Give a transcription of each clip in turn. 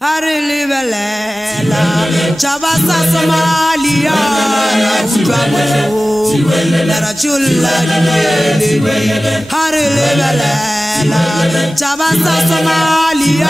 arilibelela jabasa somalia ujwabuso narachulla dileleli arilibelela jabasa somalia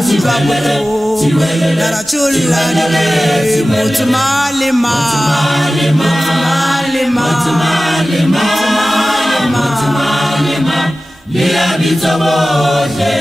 ujwabuso narachulla dileleli mutumalima mutumalima mutumalima liyabitsobohle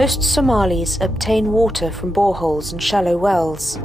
Most Somalis obtain water from boreholes and shallow wells.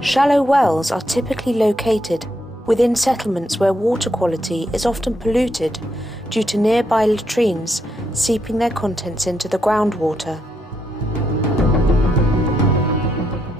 Shallow wells are typically located within settlements where water quality is often polluted due to nearby latrines seeping their contents into the groundwater.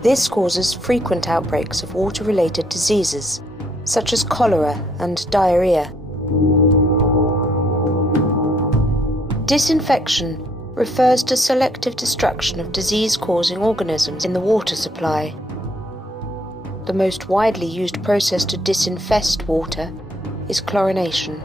This causes frequent outbreaks of water related diseases, such as cholera and diarrhea. Disinfection refers to selective destruction of disease causing organisms in the water supply. The most widely used process to disinfest water is chlorination.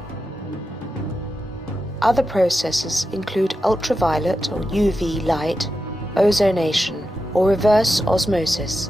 Other processes include ultraviolet or UV light, ozonation, or reverse osmosis.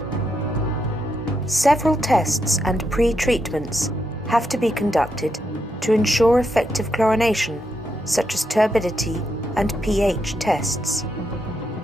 Several tests and pre treatments have to be conducted to ensure effective chlorination such as turbidity and pH tests.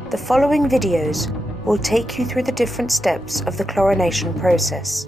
The following videos will take you through the different steps of the chlorination process.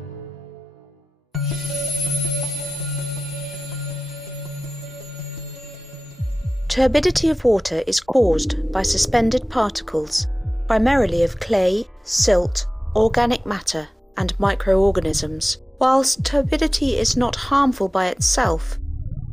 Turbidity of water is caused by suspended particles, primarily of clay, silt, organic matter, and microorganisms. Whilst turbidity is not harmful by itself,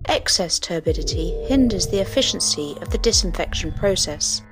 Excess turbidity hinders the efficiency of the disinfection process.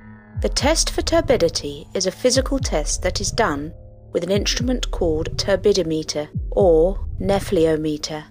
The test for turbidity is a physical test that is done with an instrument called turbidimeter or nepheliometer.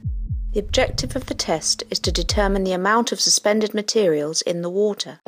The objective of the test is to determine the amount of suspended materials in the water.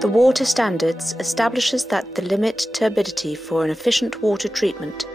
The Water Standards establishes that the limit turbidity for an efficient water treatment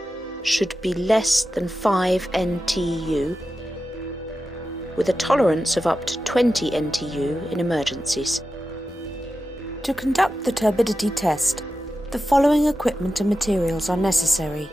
should be less than 5 NTU with a tolerance of up to 20 NTU in emergencies. To conduct the turbidity test, the following equipment and materials are necessary.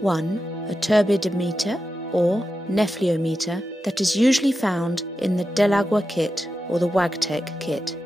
1. A turbidimeter or nepheliometer that is usually found in the Delagua kit or the Wagtech kit.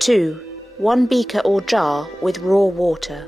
2. One beaker or jar with raw water.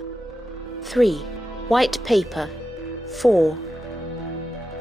3. White paper. 4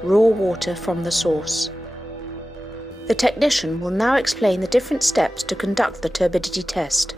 raw water from the source. The technician will now explain the different steps to conduct the turbidity test.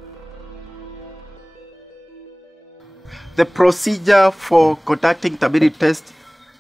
The procedure for conducting turbidity test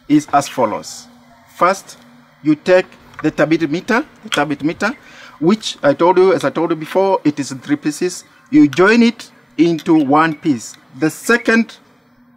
is as follows. First, you take the turbidity meter, the turbidity meter, which I told you, as I told you before, it is in three pieces. You join it into one piece. The second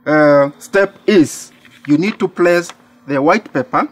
uh, step is you need to place the white paper,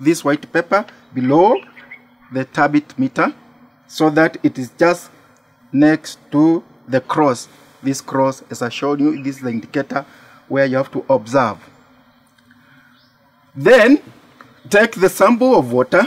this white paper below the turbidity meter so that it is just next to the cross. This cross, as I showed you, this is the indicator where you have to observe. Then take the sample of water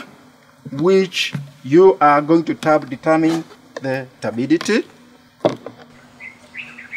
which you are going to tab determine the turbidity.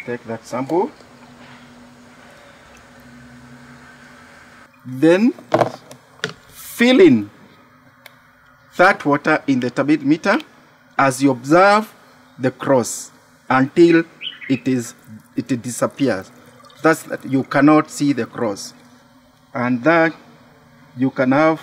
Take that sample. Then fill in that water in the turbidity meter as you observe the cross until it is it disappears. That's that you cannot see the cross. And then you can have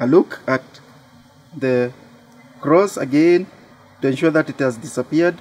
a look at the cross again to ensure that it has disappeared.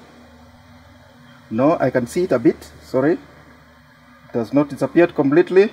No, I can see it a bit, sorry. It has not disappeared completely.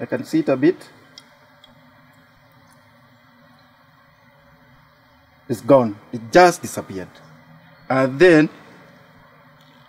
I can see it a bit. It's gone. It just disappeared. And then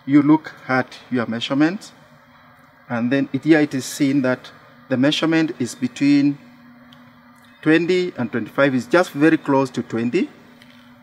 you look at your measurement and then it, here it is seen that the measurement is between 20 and 25 is just very close to 20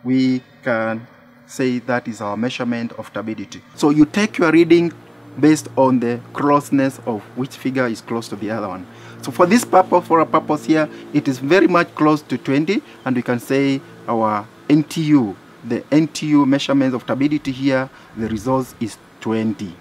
we can say that is our measurement of turbidity so you take your reading based on the closeness of which figure is close to the other one. So for this purpose, for a purpose here, it is very much close to 20 and we can say our NTU, the NTU measurements of turbidity here, the result is 20.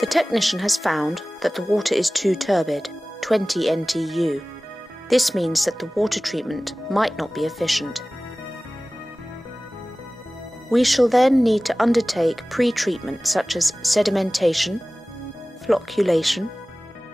The technician has found that the water is too turbid, 20 NTU. This means that the water treatment might not be efficient. We shall then need to undertake pre-treatment such as sedimentation, flocculation,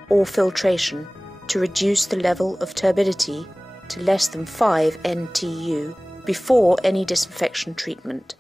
or filtration to reduce the level of turbidity to less than 5 NTU before any disinfection treatment.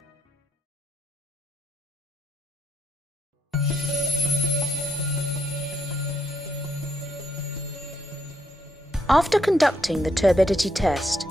After conducting the turbidity test,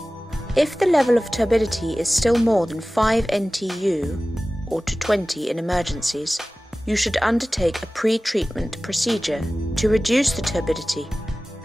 if the level of turbidity is still more than 5 NTU, or to 20 in emergencies, you should undertake a pre-treatment procedure to reduce the turbidity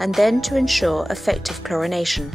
and then to ensure effective chlorination.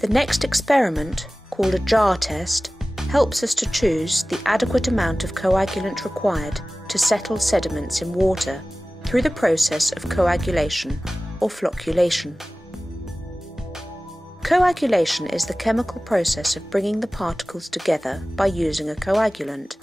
The next experiment, called a jar test, helps us to choose the adequate amount of coagulant required to settle sediments in water through the process of coagulation or flocculation. Coagulation is the chemical process of bringing the particles together by using a coagulant,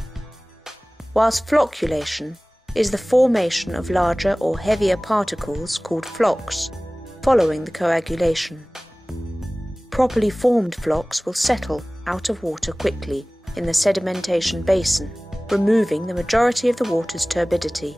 whilst flocculation is the formation of larger or heavier particles called flocs following the coagulation. Properly formed flocs will settle out of water quickly in the sedimentation basin, removing the majority of the water's turbidity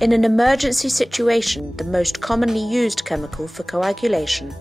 in an emergency situation, the most commonly used chemical for coagulation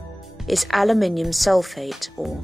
is aluminium sulfate or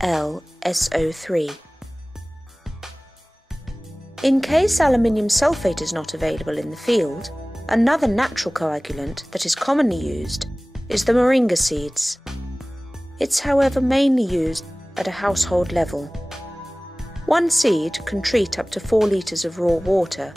AlSO3. In case aluminium sulfate is not available in the field, another natural coagulant that is commonly used is the moringa seeds. It's however mainly used at a household level. One seed can treat up to 4 litres of raw water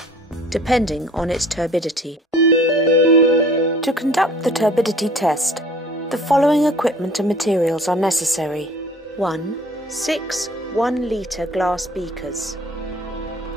depending on its turbidity. To conduct the turbidity test, the following equipment and materials are necessary. 1. 6 1 litre glass beakers.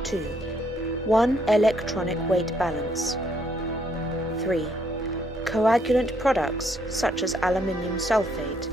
2. 1 electronic weight balance. 3. Coagulant products such as aluminium sulfate,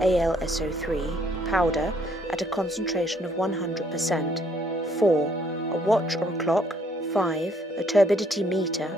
AlSO3, powder at a concentration of 100%. 4. A watch or a clock 5. A turbidity meter.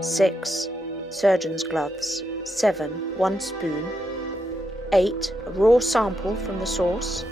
6. Surgeon's gloves. 7. 1 spoon. 8. A raw sample from the source.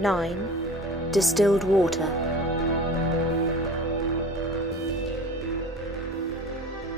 9. Distilled water.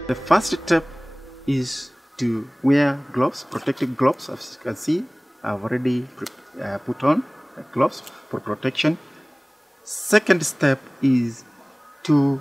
The first step is to wear gloves, protective gloves. As you can see, I've already uh, put on gloves for protection Second step is to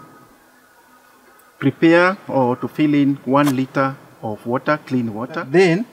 prepare or to fill in one liter of water, clean water. Then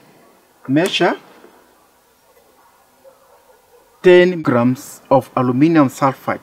measure 10 grams of aluminum sulfate.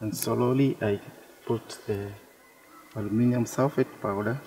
And slowly I put the aluminum sulfate powder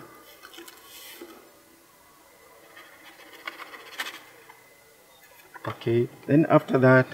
okay then after that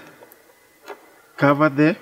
cover the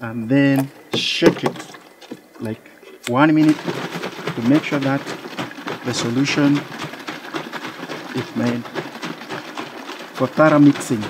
and then shake it like one minute to make sure that the solution is made for thorough mixing.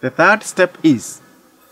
The third step is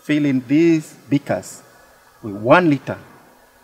filling these beakers with one liter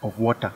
of water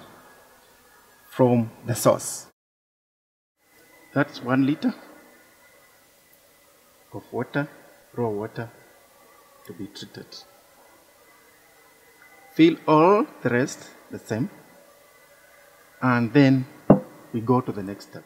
from the source. That's one liter of water, raw water to be treated. Fill all the rest the same and then we go to the next step.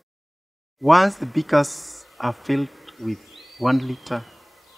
Once the beakers are filled with one liter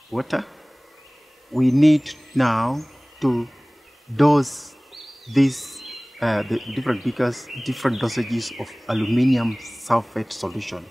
water, we need now to dose these uh, the different beakers, different dosages of aluminium sulfate solution.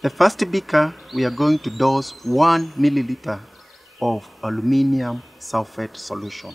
The first beaker, we are going to dose one milliliter of aluminium sulfate solution.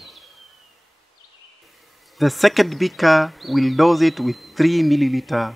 The second beaker will dose it with 3 milliliter.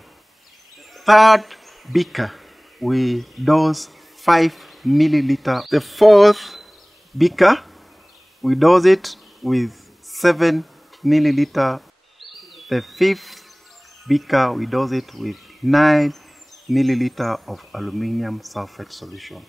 Third beaker we dose 5 milliliter. The fourth beaker, we dose it with 7 milliliter. The fifth beaker, we dose it with 9 milliliter of aluminum sulfate solution.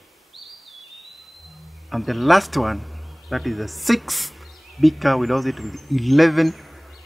And the last one, that is the sixth beaker, we dose it with 11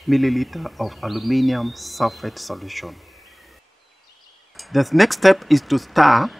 milliliter of aluminum sulfate solution. The next step is to stir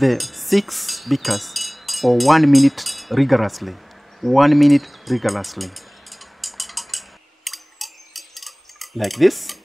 the six beakers for one minute rigorously. One minute rigorously. Like this.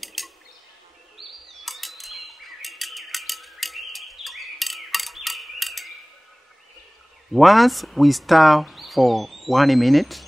Once we stir for one minute,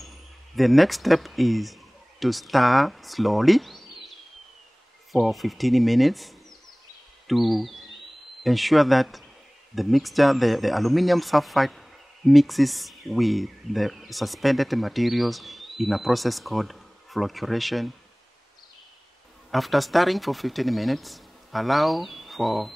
the next step is to stir slowly for 15 minutes to ensure that the mixture, the, the aluminum sulfide mixes with the suspended materials in a process called flocculation. After stirring for 15 minutes, allow for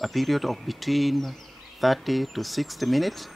a period of between 30 to 60 minutes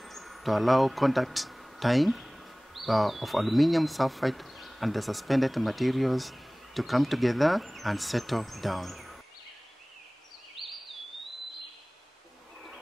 to allow contact time uh, of aluminum sulfide and the suspended materials to come together and settle down.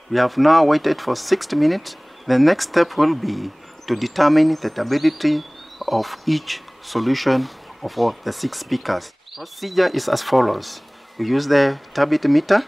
We have now waited for 60 minutes. The next step will be to determine the turbidity of each solution of all the six speakers. Procedure is as follows. We use the turbidity meter,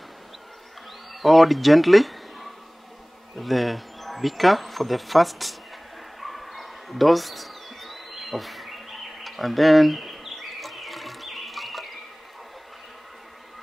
hold gently the beaker for the first dose of and then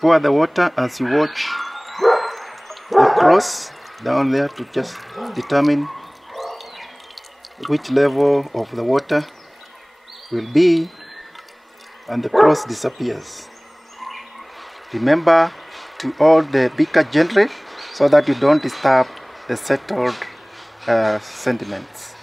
pour the water as you watch the cross down there to just determine which level of the water will be and the cross disappears. Remember to hold the beaker gently so that you don't disturb the settled uh, sediments.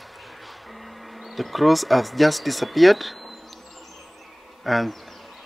The cross has just disappeared and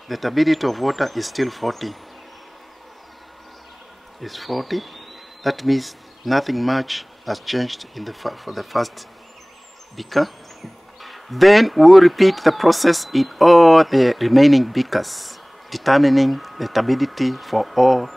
the turbidity of water is still 40. Is 40. That means nothing much has changed in the for the first beaker. Then we will repeat the process in all the remaining beakers, determining the turbidity for all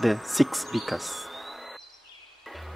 the six beakers.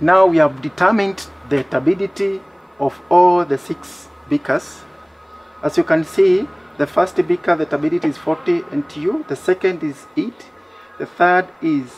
Now we have determined the turbidity of all the six beakers. As you can see, the first beaker, the turbidity is 40 NTU, the second is 8, the third is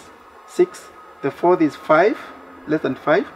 6, the fourth is 5, less than 5,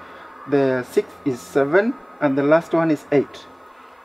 the sixth is 7, and the last one is 8.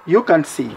You can see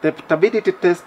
the turbidity test,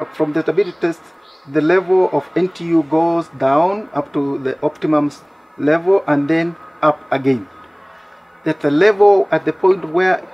uh, from the turbidity test, the level of NTU goes down up to the optimum level and then up again. That the level at the point where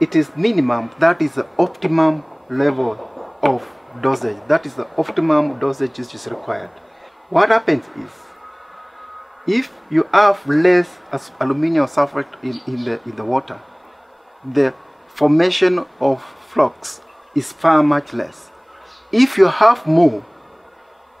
it is minimum, that is the optimum level of dosage. That is the optimum dosage which is required. What happens is, if you have less aluminum sulfate in, in, the, in the water, the formation of flocs is far much less. If you have more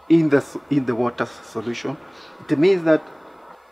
in the, in the water solution, it means that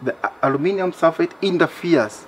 the aluminum sulfate interferes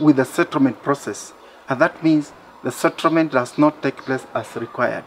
with the settlement process. And that means the settlement does not take place as required.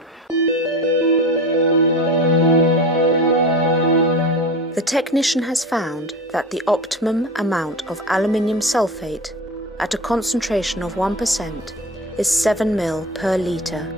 The technician has found that the optimum amount of aluminium sulfate at a concentration of 1% is 7 ml per litre.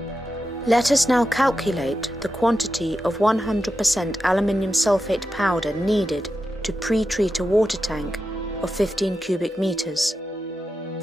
Let us now calculate the quantity of 100% aluminium sulfate powder needed to pre-treat a water tank of 15 cubic metres.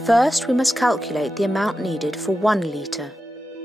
First, we must calculate the amount needed for 1 litre.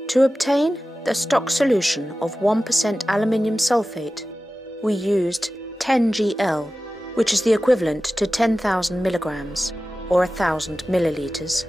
To obtain the stock solution of 1% aluminium sulfate, we used 10 GL, which is the equivalent to 10,000 milligrams, or 1,000 millilitres.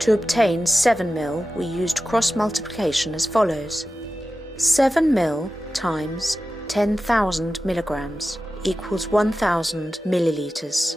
To obtain 7 mil, we used cross multiplication as follows 7 mil times 10,000 milligrams equals 1,000 millilitres.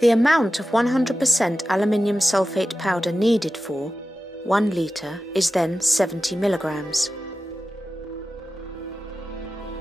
The amount of 100% aluminium sulfate powder needed for 1 litre is then 70 milligrams.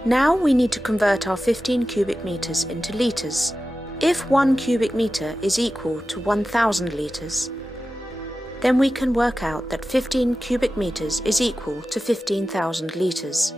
Now we need to convert our 15 cubic meters into litres. If 1 cubic metre is equal to 1000 litres, then we can work out that 15 cubic metres is equal to 15,000 litres.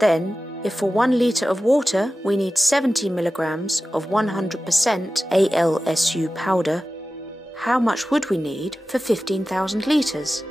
Then, if for 1 litre of water we need 70 milligrams of 100% ALSU powder, how much would we need for 15,000 litres?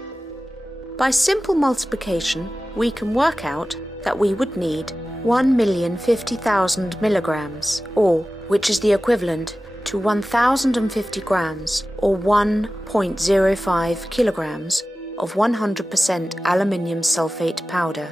By simple multiplication, we can work out that we would need 1,050,000 milligrams, or which is the equivalent to 1050 grams or 1.05 kilograms of 100% aluminium sulfate powder.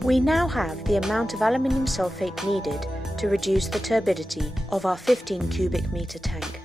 We now have the amount of aluminium sulfate needed to reduce the turbidity of our 15 cubic metre tank.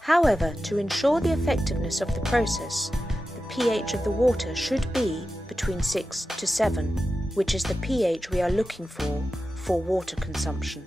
However, to ensure the effectiveness of the process, the pH of the water should be between 6 to 7, which is the pH we are looking for for water consumption.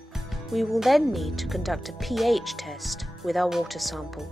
We will then need to conduct a pH test with our water sample.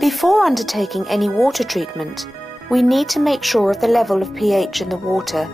Before undertaking any water treatment, we need to make sure of the level of pH in the water,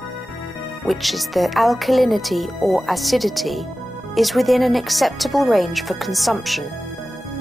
which is the alkalinity or acidity is within an acceptable range for consumption,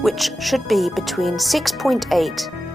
which should be between 6.8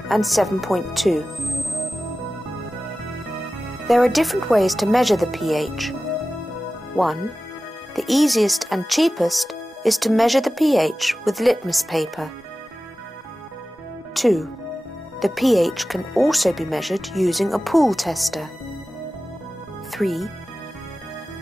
and 7.2. There are different ways to measure the pH. 1. The easiest and cheapest is to measure the pH with litmus paper. 2. The pH can also be measured using a pool tester. 3.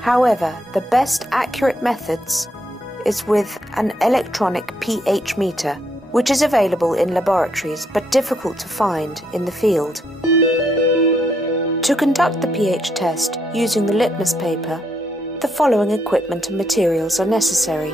However, the best accurate methods is with an electronic pH meter, which is available in laboratories but difficult to find in the field. To conduct the pH test using the litmus paper, the following equipment and materials are necessary.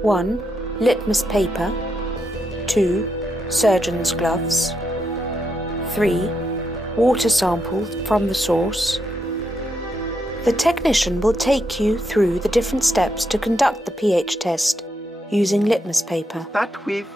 1. Litmus paper 2. Surgeon's gloves 3. Water sample from the source the technician will take you through the different steps to conduct the pH test using litmus paper. Start with,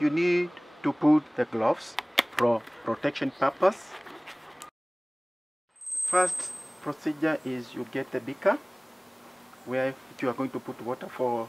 you need to put the gloves for protection purpose. The first procedure is you get the beaker where you are going to put water for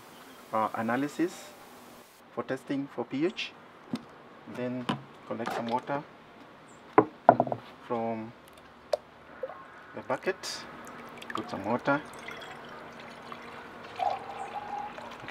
uh, analysis, for testing for pH. Then collect some water from the bucket put some water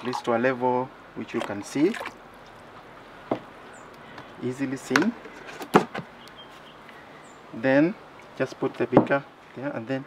at least to a level which you can see. Easily seen. Then just put the beaker there and then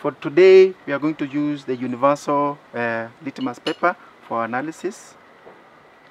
for today we are going to use the universal uh, litmus paper for analysis.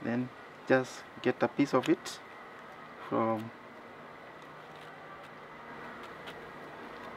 Then just get a piece of it from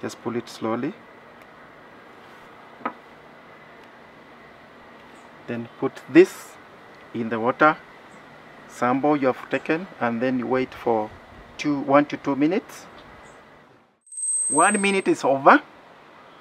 just pull it slowly then put this in the water sample you have taken and then you wait for two one to two minutes. One minute is over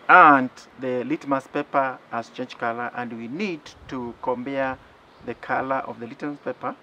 and the litmus paper has changed color and we need to compare the color of the litmus paper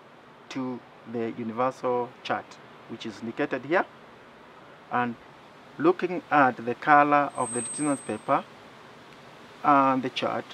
to the universal chart which is indicated here. And looking at the color of the litmus paper and the chart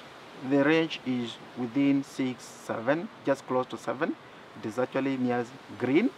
the range is within 6 7 just close to 7 it is actually near green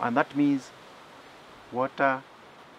and that means water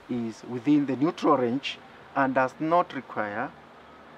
is within the neutral range and does not require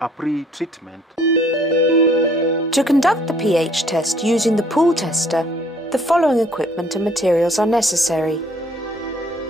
a pre-treatment. To conduct the pH test using the pool tester, the following equipment and materials are necessary.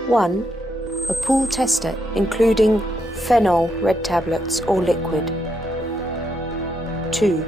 1. A pool tester including phenol red tablets or liquid. 2.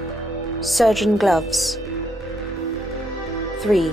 Surgeon gloves. 3.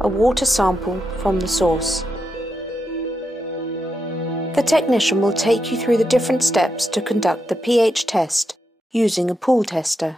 A water sample from the source. The technician will take you through the different steps to conduct the pH test using a pool tester.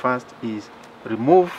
First is remove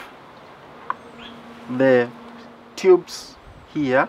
the tubes here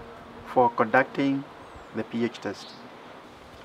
for conducting the pH test.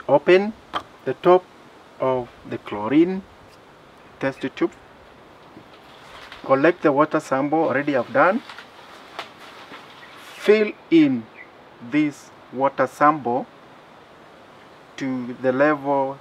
Open the top of the chlorine test tube. Collect the water sample already I've done. Fill in this water sample to the level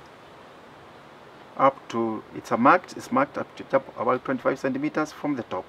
up to it's a marked it's marked up to top about 25 centimeters from the top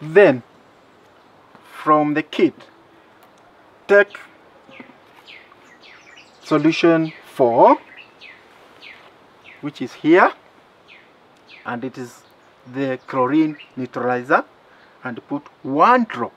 then from the kit take solution 4 which is here and it is the chlorine neutralizer and put one drop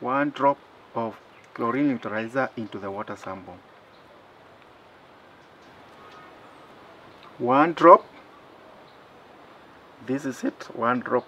one drop of chlorine neutralizer into the water sample. One drop this is it one drop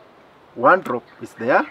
one drop is there.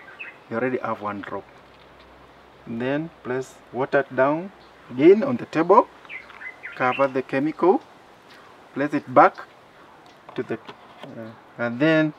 You already have one drop. Then place water down again on the table cover the chemical place it back to the uh, and then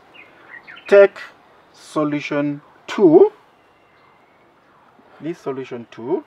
take solution 2 this solution 2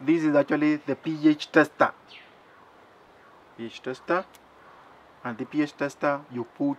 this is actually the pH tester. pH tester and the pH tester you put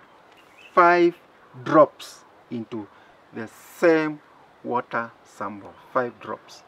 five drops into the same water sample five drops.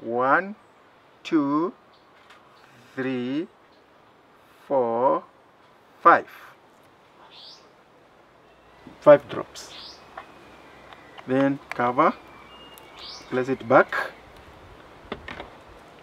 One two three four five. Five drops. Then cover place it back.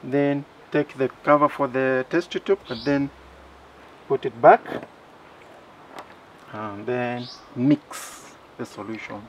Then take the cover for the test tube and then put it back. And then mix the solution.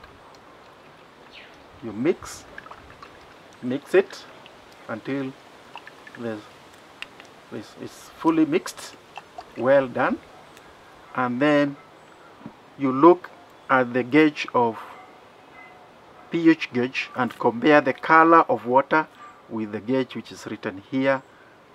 You mix mix it until the it's, it's fully mixed. Well done. And then you look at the gauge of pH gauge and compare the color of water with the gauge which is written here.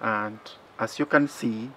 And as you can see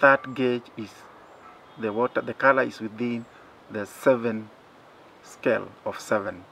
that gauge is the water the color is within the 7 scale of 7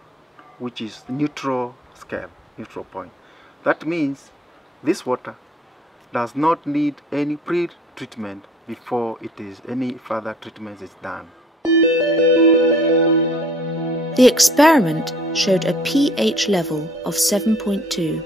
which is neutral scale neutral point. That means this water does not need any pre-treatment before it is any further treatment is done The experiment showed a pH level of 7.2,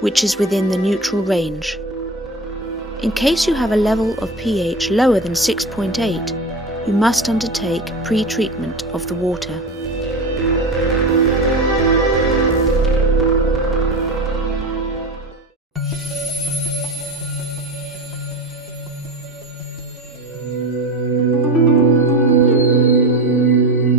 which is within the neutral range. In case you have a level of pH lower than 6.8, you must undertake pre-treatment of the water.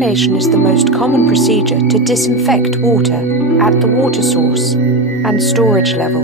Chlorination is the most common procedure to disinfect water at the water source and storage level.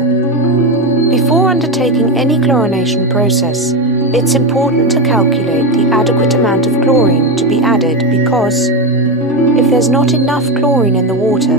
Before undertaking any chlorination process, it's important to calculate the adequate amount of chlorine to be added because if there's not enough chlorine in the water,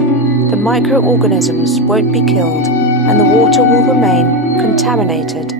the microorganisms won't be killed and the water will remain contaminated.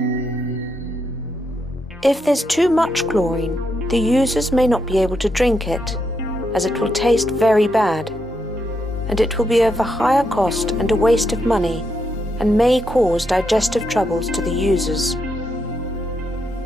If there's too much chlorine, the users may not be able to drink it as it will taste very bad, and it will be of a higher cost and a waste of money, and may cause digestive troubles to the users.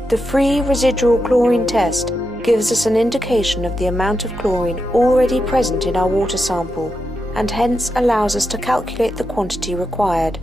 The free residual chlorine test gives us an indication of the amount of chlorine already present in our water sample and hence allows us to calculate the quantity required.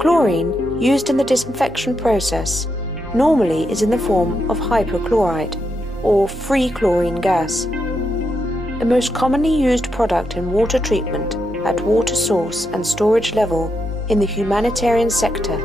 Chlorine, used in the disinfection process, normally is in the form of hypochlorite or free chlorine gas. The most commonly used product in water treatment at water source and storage level in the humanitarian sector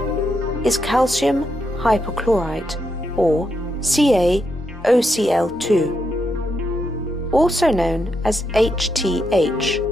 is calcium hypochlorite or CaOCl2, also known as HTH,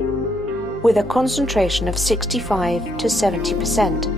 with a concentration of 65 to 70%.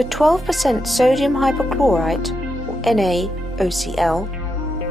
The 12% sodium hypochlorite, or NaOCl,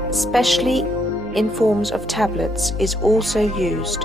especially in forms of tablets, is also used.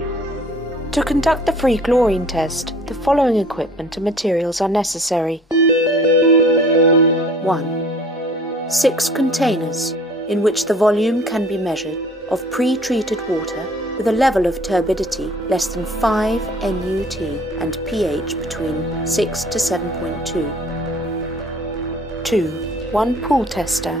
To conduct the free chlorine test, the following equipment and materials are necessary. 1. Six containers in which the volume can be measured of pre-treated water with a level of turbidity less than 5 NUT and pH between 6 to 7.2. 2. 1 pool tester.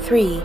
3.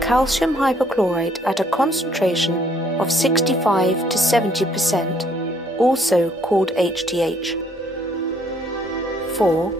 Calcium hypochlorite at a concentration of 65 to 70%, also called HTH. 4.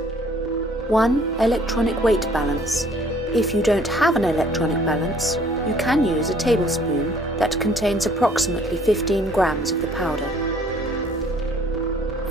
1. Electronic weight balance. If you don't have an electronic balance, you can use a tablespoon that contains approximately 15 grams of the powder.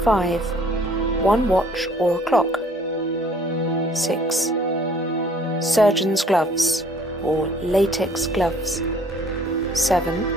5. 1 watch or a clock. 6. Surgeon's gloves or latex gloves. 7.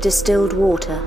Distilled water.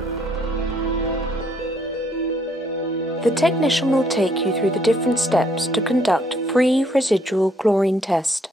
The technician will take you through the different steps to conduct free residual chlorine test.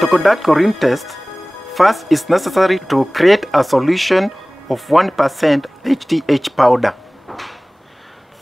To conduct chlorine test, first it's necessary to create a solution of 1% HTH powder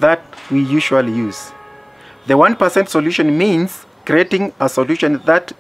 that we usually use. The 1% solution means creating a solution that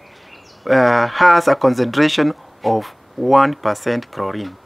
uh, has a concentration of 1% chlorine.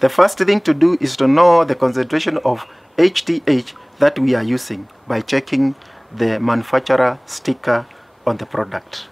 The first thing to do is to know the concentration of HTH that we are using by checking the manufacturer sticker on the product.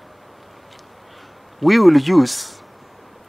We will use,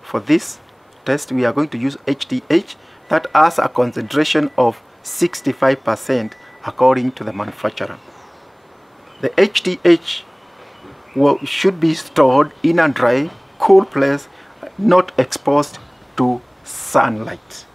for this test, we are going to use HTH that has a concentration of 65% according to the manufacturer. The HTH will, should be stored in a dry, cool place, not exposed to sunlight.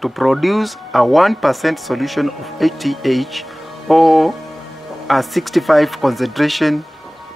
To produce a 1% solution of HTH or a 65 concentration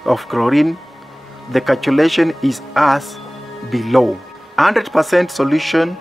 of chlorine, the calculation is as below. 100% solution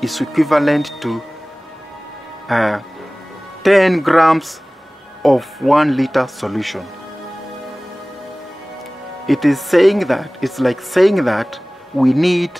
is equivalent to uh, 10 grams of 1 liter solution. It is saying that, it's like saying that we need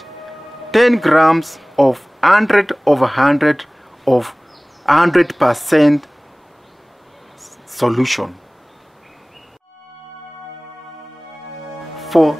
10 grams of 100 over 100 of 100% solution. For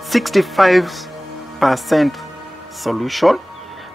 65% solution,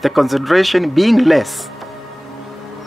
the concentration being less,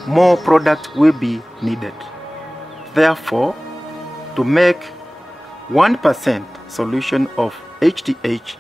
more product will be needed. Therefore, to make 1% solution of HTH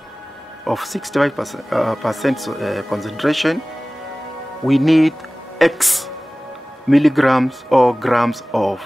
of 65% uh, percent, concentration, we need X milligrams or grams of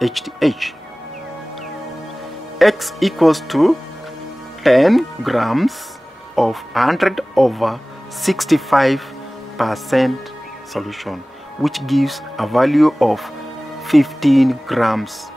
HTH. X equals to 10 grams of 100 over 65 percent solution, which gives a value of 15 grams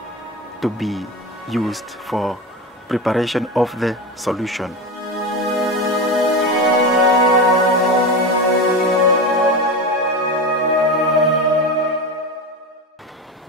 to be used for preparation of the solution.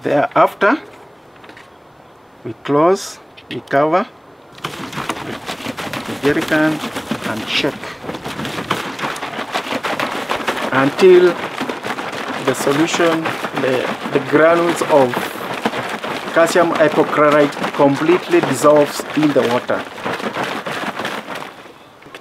Thereafter, we close, we cover the jerry can and check until the solution, the, the granules of calcium hypochlorite completely dissolves in the water.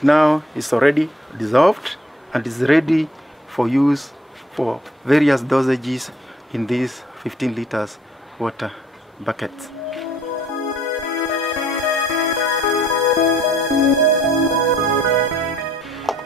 Now it's already dissolved and is ready for use for various dosages in these 15 liters water buckets.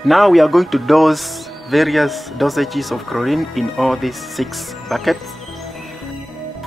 Now we are going to dose various dosages of chlorine in all these six buckets.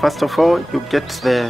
First of all, you get the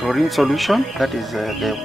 chlorine solution, that is uh, the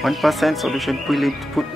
1% solution, put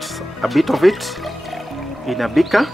a bit of it in a beaker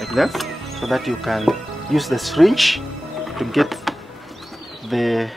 like that, so that you can use the syringe to get the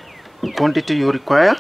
quantity you require.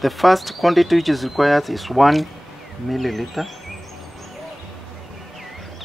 The first quantity which is required is 1 milliliter.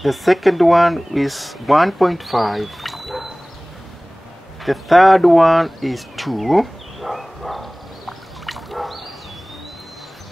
The second one is 1.5. The third one is 2.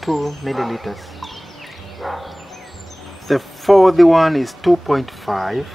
2 milliliters. The fourth one is 2.5.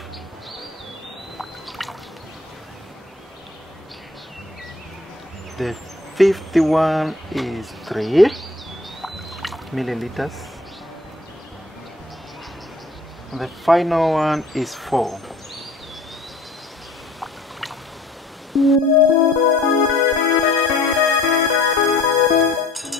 The fifth one is 3 milliliters. And the final one is 4.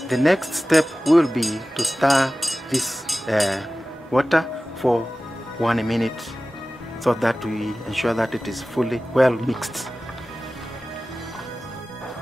The next step will be to stir this uh, water for one minute so that we ensure that it is fully well mixed.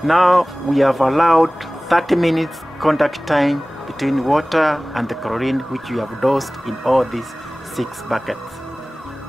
Now we have allowed 30 minutes contact time between water and the chlorine which we have dosed in all these six buckets.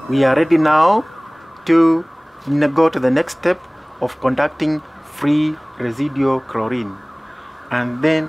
We are ready now to go to the next step of conducting free residual chlorine. And then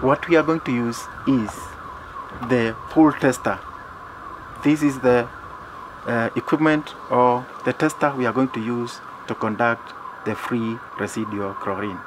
what we are going to use is the pool tester. This is the uh, equipment or the tester we are going to use to conduct the free residual chlorine.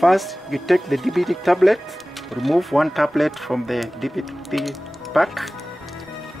First, you take the DPD tablet, remove one tablet from the DPD pack,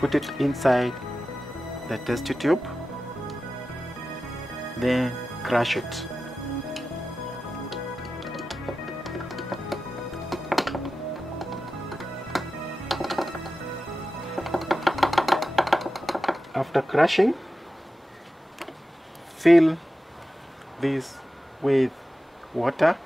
put it inside the test tube, then crush it. After crushing, fill this with water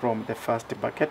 from the first bucket.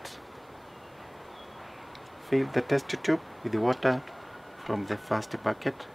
Fill the test tube with the water from the first bucket.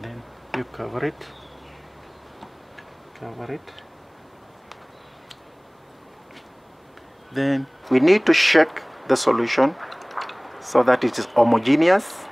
then you cover it cover it then we need to shake the solution so that it is homogeneous.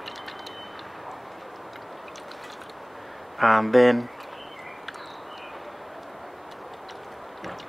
And then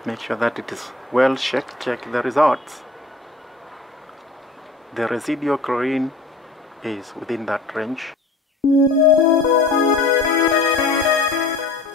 make sure that it is well shaken check the results. The residual chlorine is within that range.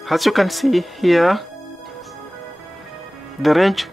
As you can see here, the range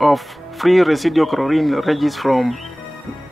of free residual chlorine ranges from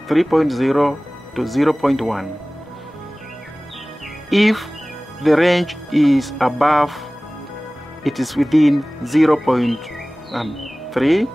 3.0 to 0.1. If the range is above, it is within um, 0.3,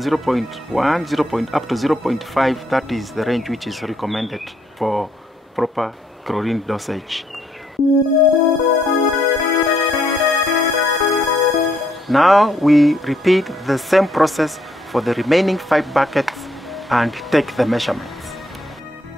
0.1, 0. up to 0.5. That is the range which is recommended for proper chlorine dosage. Now we repeat the same process for the remaining five buckets and take the measurements.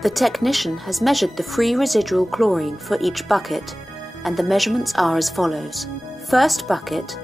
The technician has measured the free residual chlorine for each bucket, and the measurements are as follows. First bucket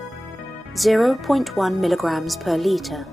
0.1 milligrams per litre.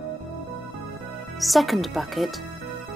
Second bucket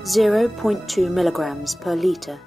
0.2 milligrams per litre.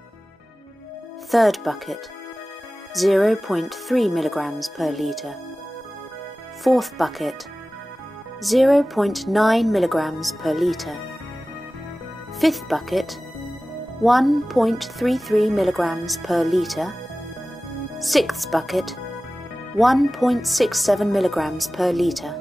Third bucket 0.3 milligrams per litre. Fourth bucket 0.9 milligrams per litre. Fifth bucket 1.33 milligrams per litre. Sixth bucket 1.67 milligrams per litre.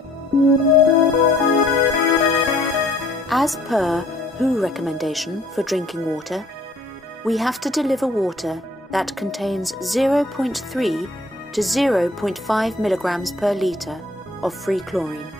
As per WHO recommendation for drinking water, we have to deliver water that contains 0.3 to 0.5 milligrams per litre of free chlorine.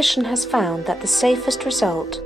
Technician has found that the safest result,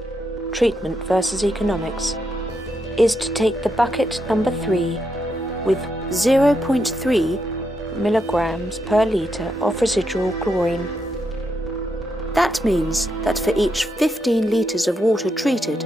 treatment versus economics, is to take the bucket number 3 with 0.3 milligrams per litre of residual chlorine. That means that for each 15 litres of water treated,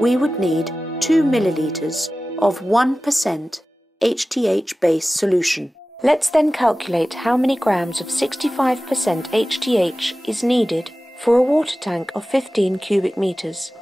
we would need 2 millilitres of 1% HTH base solution. Let's then calculate how many grams of 65% HTH is needed for a water tank of 15 cubic metres.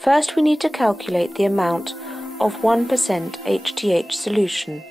First we need to calculate the amount of 1% HTH solution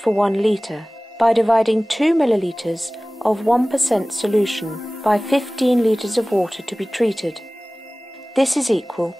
for 1 litre by dividing 2 millilitres of 1% solution by 15 litres of water to be treated. This is equal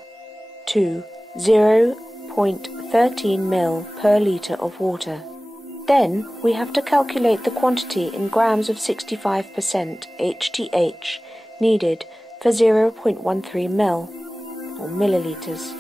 to 0.13 ml per litre of water. Then we have to calculate the quantity in grams of 65% HTH needed for 0.13 ml or milliliters.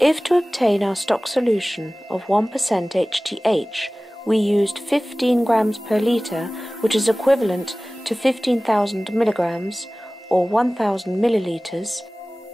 If to obtain our stock solution of 1% HTH, we used 15 grams per litre, which is equivalent to 15,000 milligrams or 1,000 millilitres,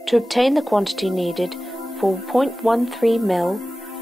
to obtain the quantity needed for 0.13 ml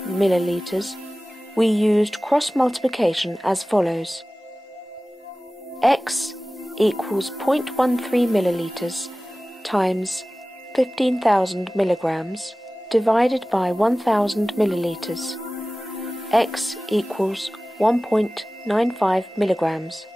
millilitres, we used cross multiplication as follows. X equals 0.13 millilitres times 15,000 milligrams divided by 1,000 millilitres. X equals 1.95 milligrams.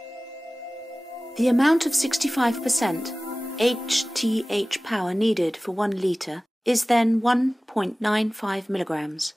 The amount of 65% HTH power needed for 1 litre is then 1.95 milligrams.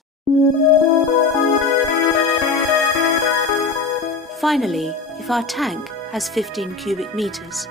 Finally, if our tank has 15 cubic meters,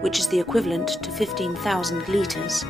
which is the equivalent to 15,000 litres,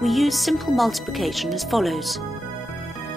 we use simple multiplication as follows.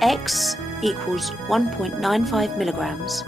X equals 1.95 milligrams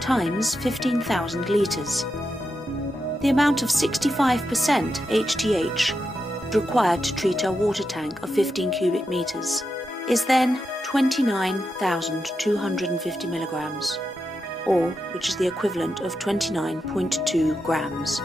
times 15,000 litres. The amount of 65% HTH required to treat our water tank of 15 cubic metres is then 29,250 milligrams, or which is the equivalent of 29.2 grams.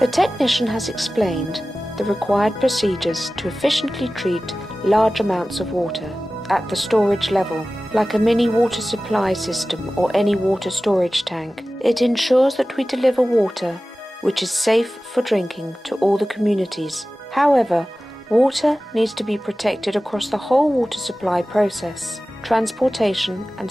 The technician has explained the required procedures to efficiently treat large amounts of water at the storage level, like a mini water supply system or any water storage tank. It ensures that we deliver water which is safe for drinking to all the communities. However, water needs to be protected across the whole water supply process, transportation and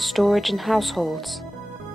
storage in households.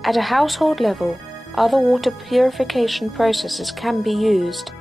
At a household level, other water purification processes can be used,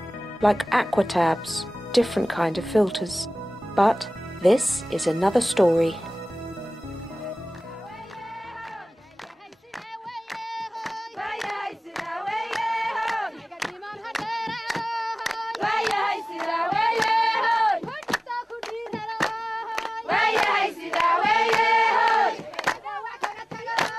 like aquatabs, different kind of filters. But this is another story.